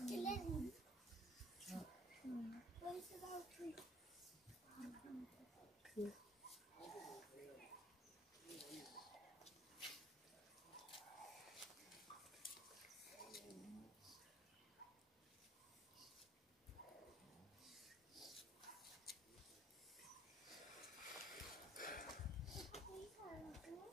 嗯。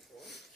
before.